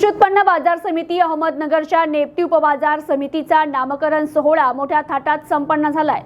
कृषी उत्पन्न बाजार समिती अहमदनगरच्या नेपटी उपबाजार समितीचा नामकरण सोहळा मोठ्या थाटात संपन्न झालाय.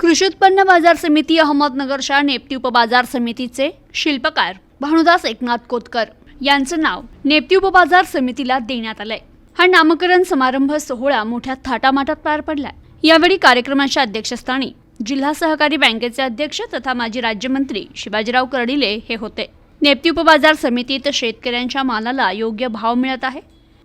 कृषी उत्पन्न बाजार समिती अहमदनगरच्या नेपटी उपबाजार समितीचे शिल्पकार भानुदास एकनाथ कोतकर यांचं नाव नेपटी उपबाजार समितीला देण्यात आलंय. हा नामकरण समारंभ सोहळा मोठ्या थाटामाटात पार पडलाय. यावेळी कार्यक्रमाच्या अध्यक्षस्थानी जिल्हा सहकारी बँकेचे अध्यक्ष तथा माजी राज्यमंत्री शिवाजीराव कर्डिले हे होते. नेप्ती उपबाजार समितीत शेतकऱ्यांच्या मालाला योग्य भाव मिळत आहे.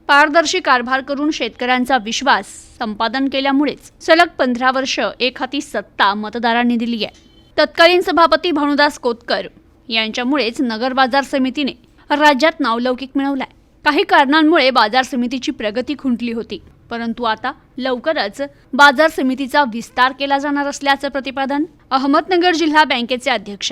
पारदर्शी कारभार करून शेतकऱ्यांचा विश्वास संपादन केल्यामुळेच सलग पंधरा वर्ष एक हाती सत्ता मतदारांनी दिली आहे. तत्कालीन सभापती भानुदास कोतकर यांच्यामुळेच नगर बाजार समितीने राज्यात नावलौकिक मिळवलाय. काही कारणांमुळे बाजार समितीची प्रगती खुंटली होती परंतु आता लवकरच बाजार समितीचा विस्तार केला जाणार असल्याचं प्रतिपादन अहमदनगर जिल्हा बँकेचे अध्यक्ष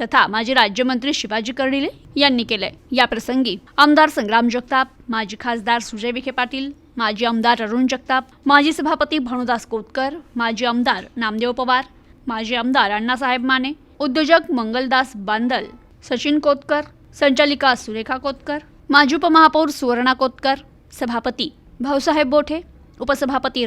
तथा माजी राज्यमंत्री शिवाजी कर्डिले यांनी केलंय. या प्रसंगी आमदार संग्राम जगताप माजी खासदार सुजय विखे पाटील माजी आमदार अरुण जगताप माजी सभापती भानुदास कोतकर माजी आमदार नामदेव पवार माजी आमदार अण्णासाहेब माने उद्योजक मंगलदास बांदल सचिन कोतकर संचालिका सुरेखा कोतकर माजी उपमहापौर सुवर्णा कोतकर सभापती भाऊसाहेब बोठे उपसभापती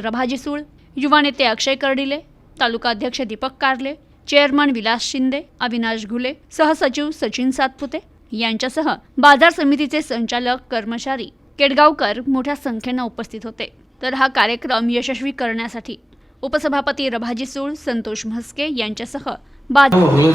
रभाजी सूळ युवा नेते अक्षय कर्डिले तालुका अध्यक्ष दीपक कारले चेअरमन विलास शिंदे अविनाश घुले सहसचिव सचिन सातपुते यांच्यासह बाजार समितीचे संचालक कर्मचारी केडगावकर मोठ्या संख्येनं उपस्थित होते. तर हा कार्यक्रम यशस्वी करण्यासाठी उपसभापती रभाजी सूळ संतोष म्हस्के यांच्यासह बाजार हो, हो, हो,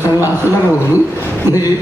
म्हणजे,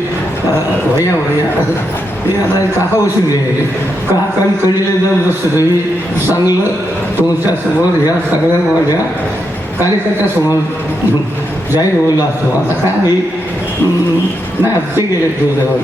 आता काका बसून जर जसं चांगलं तुमच्यासमोर ह्या सगळ्या माझ्या कार्यकर्त्यासमोर जाहीर बोलला असतो आता काय नाही नाही आता ते गेले तुझ्यावर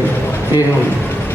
ते हो.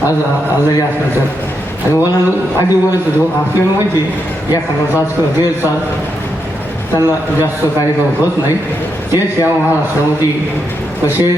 आज आजारी असतात आणि मला आधी बोलत होतो. आपल्याला माहिती एखादा तास किंवा दीड तास त्यांना जास्त कार्यक्रम होत नाही. तेच या महाराष्ट्रामध्ये कसे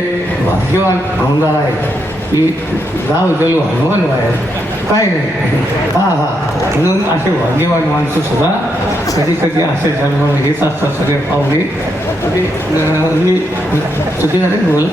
भाग्यवान आमदार आहेत. की गाव गेलो हनुमान बाहेर. काय नाही हा हा. म्हणून असे भाग्यवान माणसं सुद्धा कधी कधी असे जन्म घेत असतात सगळे पाहुणे. मी अं, मी बोल?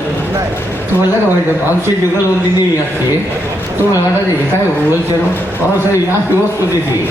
तुम्हाला काय हो, माहिती आमची जुगलबंदी असते तुम्हाला वाटत आहे, काय बोलचे पावसाळी या दिवस होती ती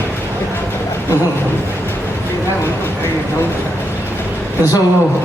तसं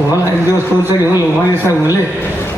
मला एक दिवस कोणतरी म्हणलं माने साहेब म्हणले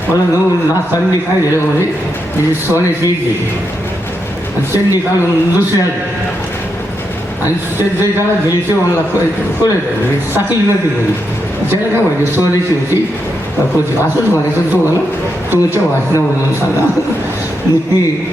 मला घेऊन नाच चांगली काय झालं म्हणजे सोन्याची ईद आणि त्यांनी काढून दुसऱ्या आणि ते ज्याला त्याला गेली ते? मला कळत म्हणजे साखळी नदी घरी ज्याला काय माहिती सोन्याची होती का असंच म्हणायचं तुम्हाला? तुमच्या भाषणामधून सांगा. मी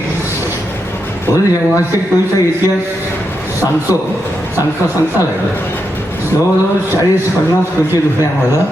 म्हणून या वार्षिक कवीचा इतिहास सांगतो. सांगता सांगता लागला. जवळजवळ चाळीस पन्नास कोटी रुपये आम्हाला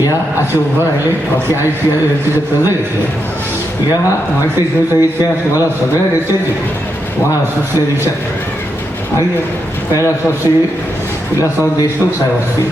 या असे उभं राहिले. बाकी ऐंशी हजार व्यक्तीचं कर्ज घेतलं या माहिती घेऊचा इतिहास मला सगळ्या नेत्यांनी महाराष्ट्रातल्या देशात. आणि कैलासवासी विलासराव देशमुख साहेब असतील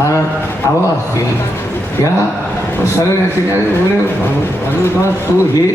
आर आवा असतील या सगळ्या नेत्यांनी तू हे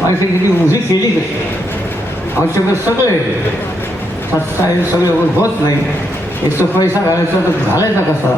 माहिती किती उभी केली कशी? आमच्याकडे सगळे सत्ता हे सगळे होत नाही. एक तो पैसा घालायचा तर घालायचा कसा?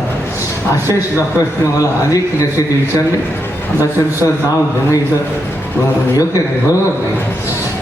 असेच डॉक्टर्सने मला अनेक नेते विचारले. आता त्यांचं नाव घेणं इथं योग्य नाही बरोबर नाही.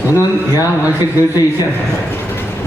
म्हणून या माझे देवचे इतिहास.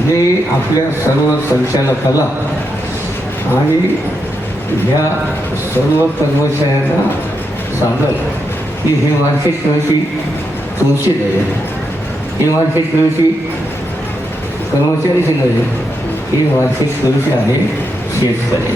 जे आपल्या सर्व संचालकाला आणि ह्या सर्व कर्मचाऱ्यांना सांगत की हे मानसिक कळशी तुमची नाही ही मानसिक कळशी कर्मचारीची नाही हे वार्षिक कळशी आहे शेतकऱ्याची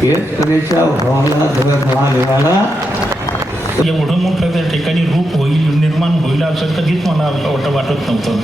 शेतकऱ्याच्या भावाला जगत महादेवाला एवढं मोठं त्या ठिकाणी रूप होईल निर्माण होईल असं कधीच मला वाटत वाटत नव्हतं.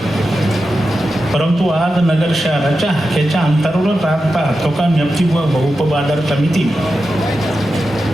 परंतु आज नगर शहराच्या ह्याच्या अंतरावर राहता तो का नेमकी व उपबाजार समिती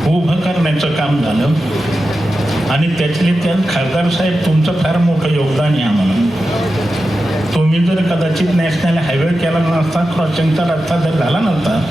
उभं करण्याचं काम झालं. आणि त्यातले त्यात खासदार साहेब तुमचं फार मोठं योगदान आहे आम्हाला. तुम्ही जर कदाचित नॅशनल हायवे केला नसता क्रॉसिंगचा रस्ता जर झाला नसता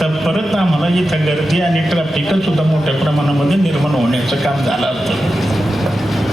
तर परत आम्हाला इथं गर्दी आणि ट्रॅफिकच सुद्धा मोठ्या प्रमाणामध्ये निर्माण होण्याचं काम झालं असतं.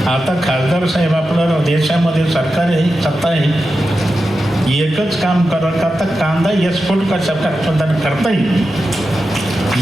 आता खासदार साहेब आपलं देशामध्ये सरकार आहे सत्ता आहे. एकच काम करत का? आता कांदा एक्सपोर्ट कशा प्रदान करता येईल?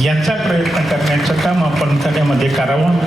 याचा प्रयत्न करण्याचं काम आपण त्याच्यामध्ये करावं.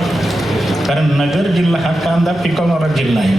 कारण नगर जिल्हा हा कांदा पिकवणारा जिल्हा आहे.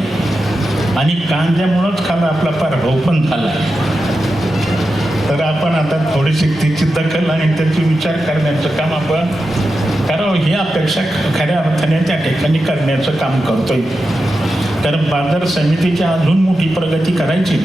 आणि कांद्यामुळंच खाला आपला पराभव पण झाला. तर आपण आता थोडीशी तिची दखल आणि त्याची विचार करण्याचं काम आपण करावं. ही अपेक्षा खऱ्या अर्थाने त्या ठिकाणी करण्याचं काम करतोय. कारण बाजार समितीची अजून मोठी प्रगती करायची.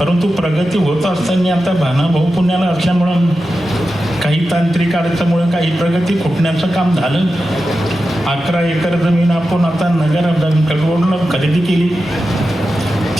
परंतु प्रगती होत असताना आता भानाभाऊ पुण्याला असल्यामुळं काही तांत्रिक अडचणमुळे काही प्रगती खुटण्याचं काम झालं. अकरा एकर जमीन आपण आता नगर रोडनं खरेदी केली.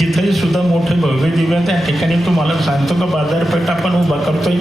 तिथेही सुद्धा मोठे भव्य दिव्य त्या ठिकाणी तुम्हाला सांगतो का बाजारपेठ आपण उभा करतोय.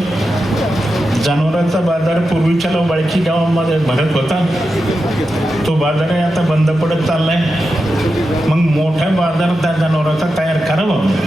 जनावरांचा बाजार पूर्वीच्या बाळकी गावामध्ये भरत होता. तो बाजारही आता बंद पडत चाललाय. मग मोठा बाजार त्या जनावरांचा तयार करावा.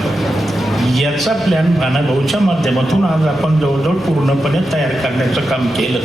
याचा प्लॅन भानाभाऊच्या माध्यमातून आज आपण जवळजवळ पूर्णपणे तयार करण्याचं काम केलं.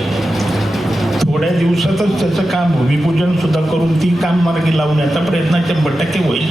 थोड्या दिवसातच त्याचं काम भूमिपूजन सुद्धा करून ती काम मार्गी लावण्याचा प्रयत्न शंभर टक्के होईल.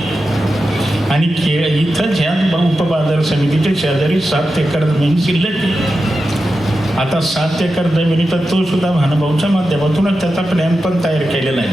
आणि खेळ इथंच ह्या उपबाजार समितीच्या शेजारी सात एकर जमीन शिल्लक आता सात एकर जमिनीचा तो सुद्धा भानुभाऊच्या माध्यमातूनच त्याचा प्लॅन पण तयार केलेला आहे.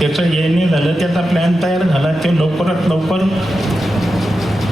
त्याचं येणे झालं त्याचा प्लॅन तयार झाला ते लवकरात लवकर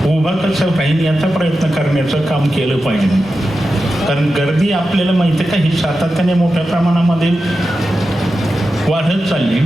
उभा कसं राहील याचा प्रयत्न करण्याचं काम केलं पाहिजे. कारण गर्दी आपल्याला माहिती आहे का? ही सातत्याने मोठ्या प्रमाणामध्ये वाढत चालली.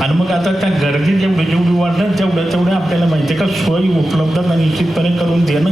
आणि मग आता त्या गर्दी जेवढी जेवढी वाढत तेवढ्या तेवढं आपल्याला माहिती आहे का? सोयी उपलब्ध निश्चितपणे करून देणं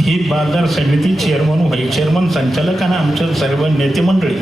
ही बाजार समिती चेअरमन व्हाईस चेअरमन संचालक आणि आमच्या सर्व नेते मंडळी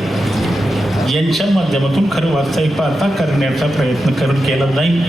यांच्या माध्यमातून खरं वास्तविक करण्याचा प्रयत्न कर केला जाईल.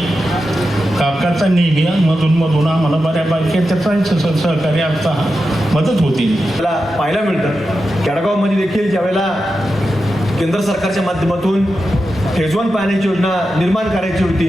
काकाचा नेहमी मधून मधून आम्हाला बऱ्यापैकी त्याचा सह- सहकार्य आता मदत होती. मला पाहायला मिळतं. केडगावमध्ये देखील ज्यावेळेला केंद्र सरकारच्या माध्यमातून फेज पाण्याची योजना निर्माण करायची होती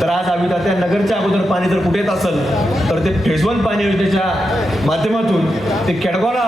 तर आज आम्ही त्या त्या नगरच्या अगोदर पाणी जर कुठे येत असेल तर ते फेजवन पाणी योजनेच्या माध्यमातून ते केडगावला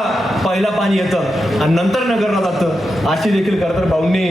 पहिला पाणी येतं आणि नंतर नगरला जातं अशी देखील खरं तर भाऊंनी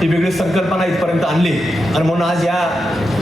ही वेगळी संकल्पना इथपर्यंत आणली. आणि म्हणून आज या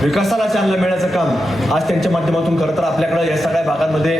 विकासाला चालना मिळण्याचं काम आज त्यांच्या माध्यमातून खरं तर आपल्याकडं या सगळ्या भागांमध्ये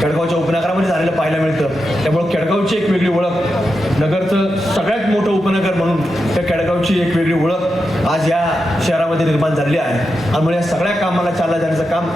केडगावच्या उपनगरामध्ये झालेलं पाहायला मिळतं. त्यामुळे केडगावची एक वेगळी ओळख नगरचं सगळ्यात मोठं उपनगर म्हणून त्या केडगावची एक वेगळी ओळख आज या शहरामध्ये निर्माण झालेली आहे. त्यामुळे या सगळ्या कामाला चालना देण्याचं काम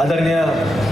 आदरणीय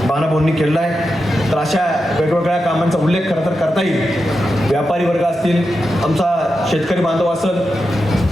बाणाभाऊंनी केलेलं आहे. तर अशा वेगवेगळ्या कामांचा उल्लेख खरं तर करता येईल व्यापारी वर्ग असतील आमचा शेतकरी बांधव असेल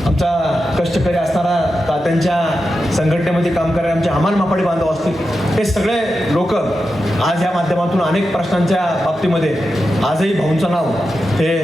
आमचा कष्टकरी असणारा तात्यांच्या संघटनेमध्ये काम करणारे आमचे हमाल मापाडी बांधव असतील हे सगळे लोक आज या माध्यमातून अनेक प्रश्नांच्या बाबतीमध्ये आजही भाऊंचं नाव हे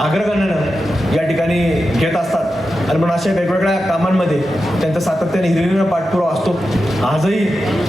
अग्रगण्यानं या ठिकाणी घेत असतात. आणि म्हणून अशा वेगवेगळ्या कामांमध्ये त्यांचा सातत्याने हिरिरीनं पाठपुरावा असतो. आजही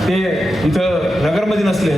ते इथं नगरमध्ये नसले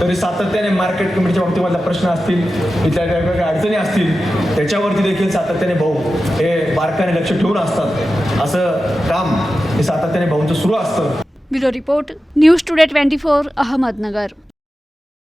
तरी सातत्याने मार्केट कमिटीच्या बाबतीमधला प्रश्न असतील इथल्या वेगवेगळ्या अडचणी असतील त्याच्यावरती देखील सातत्याने भाऊ हे बारकाने लक्ष ठेवून असतात. असं काम हे सातत्याने भाऊंचं सुरू असतं. Bureau report news today twenty four Ahmednagar.